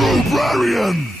And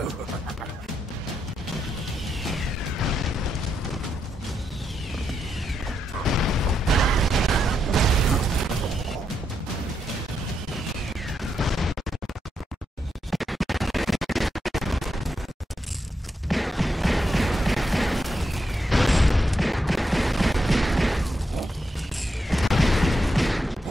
Oh.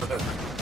Ha ha ha.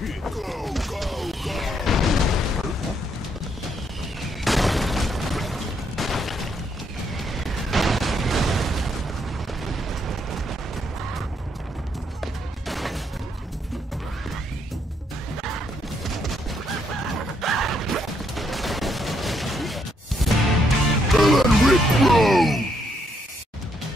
Bro!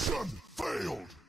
Mission failed!